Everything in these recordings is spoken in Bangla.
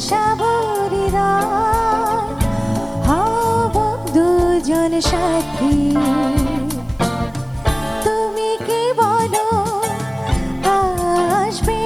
সাবরি হব দুজন সাথী তুমি কি বলো আসবে?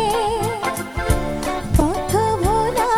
পথ ভোলা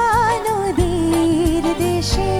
নদীর দেশে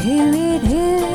ঢেউে ঢেউে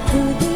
could be